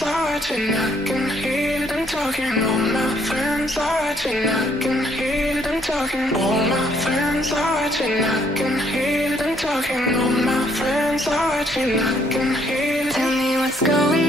watching, I can hear them talking. All my friends are watching, I can hear them talking. All my friends are watching, I can hear them talking. All my friends are watching, I can hear. them. Tell me what's going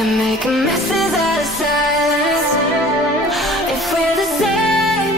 They're making messes out of silence. If we're the same,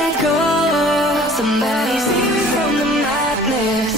let go. Somebody save from the madness.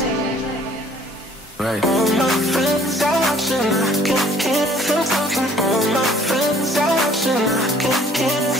Right. All my friends are watching. Can't keep from talking. All my friends are watching. Can't.